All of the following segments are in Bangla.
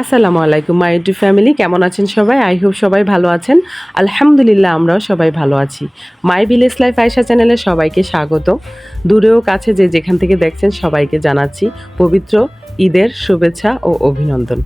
আসসালামু আলাইকুম, মাই ইউটিউব ফ্যামিলি, কেমন আছেন সবাই? আই হোপ সবাই ভালো আছেন। আলহামদুলিল্লাহ, আমরাও সবাই ভালো আছি। মাই ভিলেজ লাইফ আয়সা চ্যানেলে সবাইকে স্বাগত। দূরেও কাছে যে যেখান থেকে দেখছেন সবাইকে জানাচ্ছি পবিত্র ঈদের শুভেচ্ছা ও অভিনন্দন।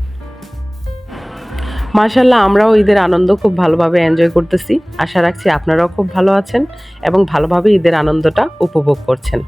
মার্শাল্লাহ আমরাও ঈদের আনন্দ খুব ভালোভাবে এনজয় করতেছি। আশা রাখছি আপনারাও খুব ভালো আছেন এবং ভালোভাবে ঈদের আনন্দটা উপভোগ করছেন।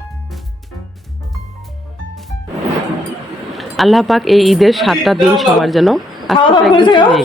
আল্লাহ পাক এই ঈদের সাতটা দিন সবার যেন চলে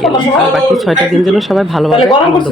গেল। আর বাকি ছয়টা দিন যেন সবাই ভালোভাবে আনন্দ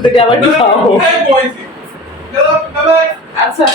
আচ্ছা।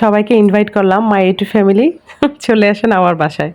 সবাইকে ইনভাইট করলাম মাই টু ফ্যামিলি চলে আসেন আমার বাসায়।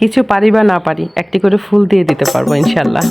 কিছু পারি বা না পারি একটি করে ফুল দিয়ে দিতে পারব ইনশাল্লাহ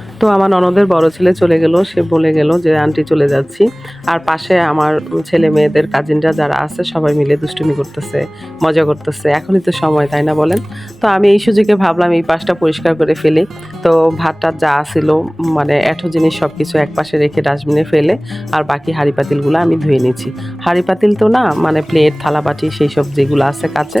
তো আমার ননদের বড় ছেলে চলে গেল, সে বলে গেল যে, আন্টি চলে যাচ্ছি। আর পাশে আমার ছেলে মেয়েদের কাজিনরা যারা আছে, সবাই মিলে দুষ্টুমি করতেছে, মজা করতেছে। এখনই তো সময়, তাই না বলেন? তো আমি এই সুযোগে ভাবলাম এই পাশটা পরিষ্কার করে ফেলি। তো ভাতটা যা ছিল মানে এঠো জিনিস সব কিছু এক পাশে রেখে ডাস্টবিনে ফেলে, আর বাকি হাঁড়ি পাতিলগুলো আমি ধুয়ে নিচ্ছি হাঁড়ি পাতিল তো না মানে প্লেট থালা বাটি সেই সব যেগুলো আছে কাছে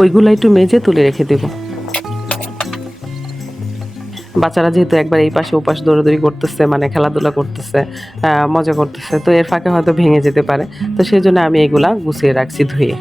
ওইগুলো একটু মেজে তুলে রেখে দেবো। বাচ্চারা যেহেতু একবার এই পাশে পাশে দৌড়াদৌড়ি করতেছে মানে খেলাধুলা করতেছে মজা করতেছে, তো এর ফাঁকে হয়তো ভেঙে যেতে পারে। তো সেই জন্য আমি এগুলা গুছিয়ে রাখছি ধুয়ে।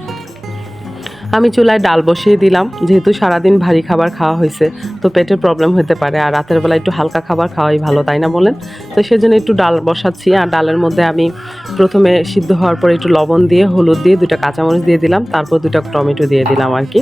আমি চুলায় ডাল বসিয়ে দিলাম, যেহেতু সারাদিন ভারী খাবার খাওয়া হয়েছে, তো পেটের প্রবলেম হতে পারে, আর রাতের বেলা একটু হালকা খাবার খাওয়াই ভালো, তাই না বলেন? তো সেজন্য একটু ডাল বসাচ্ছি, আর ডালের মধ্যে আমি প্রথমে সিদ্ধ হওয়ার পরে একটু লবণ দিয়ে, হলুদ দিয়ে দুটা কাঁচামরিচ দিয়ে দিলাম, তারপর দুটা টমেটো দিয়ে দিলাম আর কি।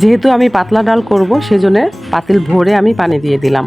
যেহেতু আমি পাতলা ডাল করব, সেজন্য পাতিল ভরে আমি পানি দিয়ে দিলাম।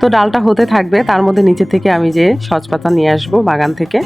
তো ডালটা হতে থাকবে, তার মধ্যে নিচে থেকে আমি যে সজপাতা নিয়ে আসব বাগান থেকে।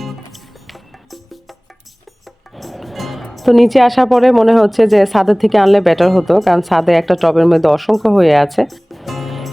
তো নিচে আসার পরে মনে হচ্ছে যে ছাদের থেকে আনলে বেটার হতো, কারণ ছাদে একটা টবের মধ্যে অসংখ্য হয়ে আছে।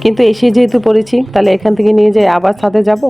কিন্তু এসে যেহেতু পড়েছি, তাহলে এখান থেকে নিয়ে যাই আবার ছাদে যাব?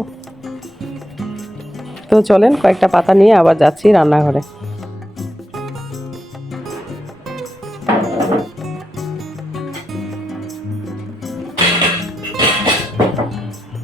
তো চলেন কয়েকটা পাতা নিয়ে আবার যাচ্ছি রান্নাঘরে।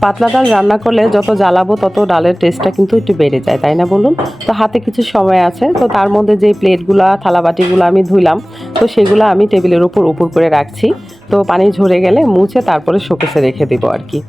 পাতলা ডাল রান্না করলে যত জ্বালাবো তত ডালের টেস্টটা কিন্তু একটু বেড়ে যায়, তাই না বলুন? তো হাতে কিছু সময় আছে, তো তার মধ্যে যে প্লেটগুলা, থালাবাটিগুলো আমি ধুইলাম, তো সেগুলো আমি টেবিলের উপর উপর করে রাখছি। তো পানি ঝরে গেলে মুছে তারপরে শোকেসে রেখে দেবো আর কি।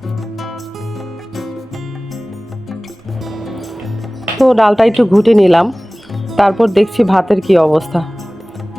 তো ডালটা একটু ঘুটে নিলাম, তারপর দেখছি ভাতের কি অবস্থা।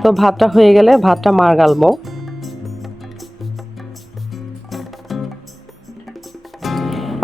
তো ভাতটা হয়ে গেলে ভাতটা মার গালবো।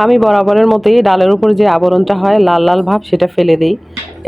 আমি বরাবরের মতোই ডালের উপর যে আবরণটা হয়, লাল লাল ভাব, সেটা ফেলে দিই।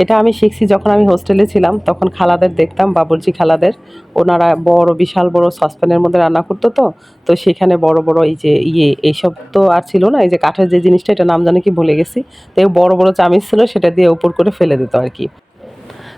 এটা আমি শিখছি যখন আমি হোস্টেলে ছিলাম, তখন খালাদের দেখতাম, বাবুর্চি খালাদের। ওনারা বড়, বিশাল, বড় সসপ্যানের মধ্যে রান্না করতো তো। তো সেখানে বড় বড় এই যে ইয়ে এইসব তো আর ছিল না, এই যে কাঠের যে জিনিসটা, এটা নাম জানি কি ভুলে গেছি। তো বড় বড় চামিচ ছিল, সেটা দিয়ে উপর করে ফেলে দিত আর কি।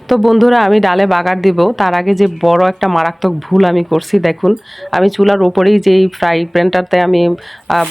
তো বন্ধুরা, আমি ডালে বাগার দিব। তার আগে যে বড় একটা মারাত্মক ভুল আমি করছি, দেখুন। আমি চুলার ওপরেই যেই ফ্রাই প্যানটাতে আমি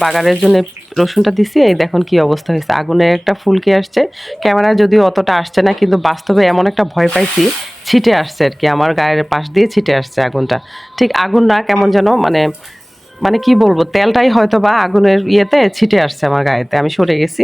বাগারের জন্য রসুনটা দিছি, এই দেখুন কি অবস্থা হয়েছে। আগুনের একটা ফুলকে আসছে। ক্যামেরায় যদিও অতটা আসছে না, কিন্তু বাস্তবে এমন একটা ভয় পাইছি, ছিটে আসছে আর কি। আমার গায়ের পাশ দিয়ে ছিটে আসছে আগুনটা। ঠিক আগুন না, কেমন যেন মানে মানে কি বলব, তেলটাই হয়তো বা আগুনের ইয়েতে ছিটে আসছে আমার গায়েতে। আমি সরে গেছি।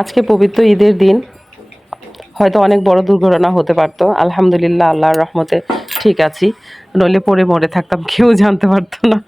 আজকে পবিত্র ঈদের দিন। হয়তো অনেক বড় দুর্ঘটনা হতে পারত। আলহামদুলিল্লাহ, আল্লাহর রহমতে ঠিক আছি। নইলে পড়ে মরে থাকতাম, কেউ জানতে পারতো না।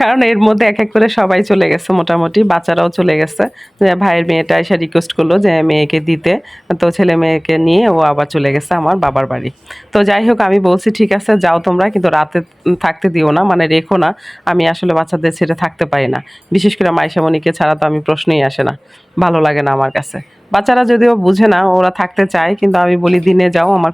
কারণ এর মধ্যে এক এক করে সবাই চলে গেছে মোটামুটি, বাচ্চারাও চলে গেছে। যে ভাইয়ের মেয়েটা এসে রিকোয়েস্ট করল যে মেয়েকে দিতে। তো ছেলে মেয়েকে নিয়ে ও আবার চলে গেছে আমার বাবার বাড়ি। তো যাই হোক, আমি বলছি, ঠিক আছে, যাও তোমরা, কিন্তু রাতে থাকতে দিও না মানে রেখো না। আমি আসলে বাচ্চাদের ছেড়ে থাকতে পারি না। বিশেষ করে মাইশামণিকে ছাড়া তো আমি প্রশ্নই আসে না। ভালো লাগে না আমার কাছে। বাচ্চারা যদিও বুঝে না, ওরা থাকতে চায়, কিন্তু আমি বলি, দিনে যাও, আমার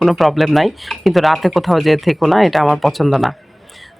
কোনো প্রবলেম নাই। কিন্তু রাতে কোথাও যেয়ে থেকো না, এটা আমার পছন্দ না।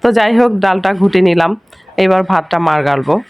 তো যাই হোক, ডালটা ঘুটে নিলাম। এবার ভাতটা মার গালবো।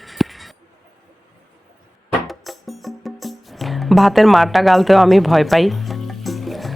ভাতের মারটা গালতেও আমি ভয় পাই।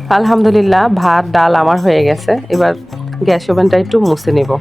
আলহামদুলিল্লাহ, ভাত, ডাল আমার হয়ে গেছে। এবার গ্যাস ওভেনটা একটু মুছে নেব।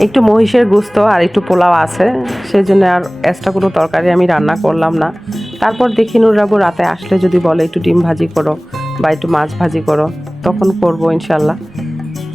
একটু মহিষের গুস্ত আর একটু পোলাও আছে। সেই জন্য আর এক্সট্রা কোনো তরকারি আমি রান্না করলাম না। তারপর দেখি নুরাবু রাতে আসলে যদি বলে, একটু ডিম ভাজি করো বা একটু মাছ ভাজি করো, তখন করব ইনশাল্লাহ।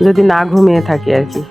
যদি না ঘুমিয়ে থাকি আর কি।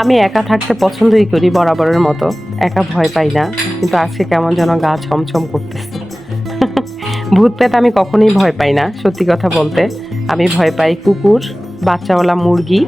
আমি একা থাকতে পছন্দই করি বরাবরের মতো। একা ভয় পাই না, কিন্তু আজকে কেমন যেন গা ছমছম করতেছে। ভূত পেত আমি কখনোই ভয় পাই না, সত্যি কথা বলতে। আমি ভয় পাই কুকুর, বাচ্চাওয়ালা মুরগি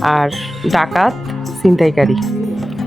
আর ডাকাত, ছিনতাইকারী।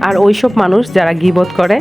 আর ওইসব মানুষ যারা গিবত করে,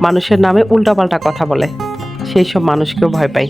মানুষের নামে উল্টাপাল্টা কথা বলে। সেই সব মানুষকেও ভয় পাই।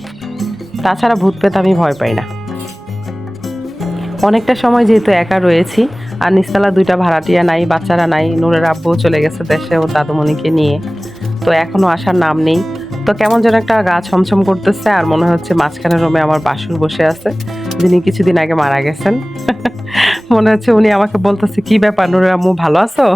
তাছাড়া ভূত পেতে আমি ভয় পাই না। অনেকটা সময় যেহেতু একা রয়েছি, আর নিস্তালা দুইটা ভাড়াটিয়া নাই, বাচ্চারা নাই, নূরের আব্বুও চলে গেছে দেশে ও দাদুমণিকে নিয়ে। তো এখনও আসার নাম নেই। তো কেমন যেন একটা গা ছমছম করতেছে, আর মনে হচ্ছে মাঝখানে রোমে আমার বাসুর বসে আছে, যিনি কিছুদিন আগে মারা গেছেন। মনে হচ্ছে উনি আমাকে বলতেছে, কি ব্যাপার নূরের আম্মু, ভালো আছো?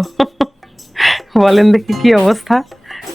বলেন দেখি কি অবস্থা।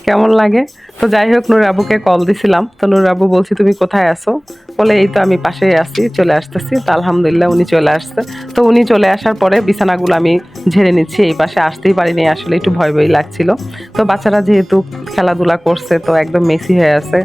কেমন লাগে? তো যাই হোক, নুর আবুকে কল দিছিলাম। তো নুর আবু বলছি, তুমি কোথায় আছো? বলে, এই তো আমি পাশেই আসছি চলে আসতেছি। তো আলহামদুলিল্লাহ উনি চলে আসছে। তো উনি চলে আসার পরে বিছানাগুলো আমি ঝেড়ে নিচ্ছি। এই পাশে আসতেই পারিনি, আসলে একটু ভয় ভয় লাগছিল। তো বাচ্চারা যেহেতু খেলাধুলা করছে, তো একদম মেসি হয়ে আছে।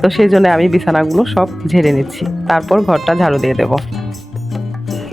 তো সেই জন্য আমি বিছানাগুলো সব ঝেড়ে নিচ্ছি। তারপর ঘরটা ঝাড়ু দিয়ে দেবো।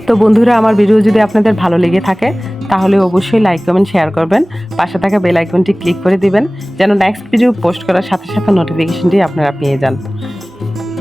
তো বন্ধুরা, আমার ভিডিও যদি আপনাদের ভালো লেগে থাকে, তাহলে অবশ্যই লাইক কমেন্ট শেয়ার করবেন। পাশে থাকা বেল আইকনটি ক্লিক করে দিবেন, যেন নেক্সট ভিডিও পোস্ট করার সাথে সাথে নোটিফিকেশনটি আপনারা পেয়ে যান।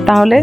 তাহলে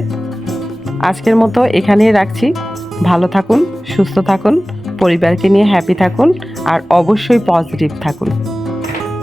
আজকের মতো এখানেই রাখছি। ভালো থাকুন, সুস্থ থাকুন, পরিবারকে নিয়ে হ্যাপি থাকুন, আর অবশ্যই পজিটিভ থাকুন।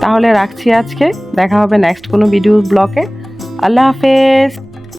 তাহলে রাখছি আজকে। দেখা হবে নেক্সট কোনো ভিডিও ব্লগে আল্লাহ হাফেজ।